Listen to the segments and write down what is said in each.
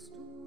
used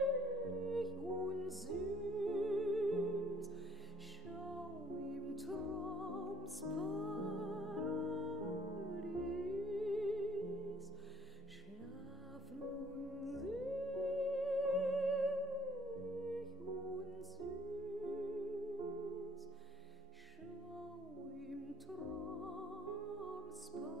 from space.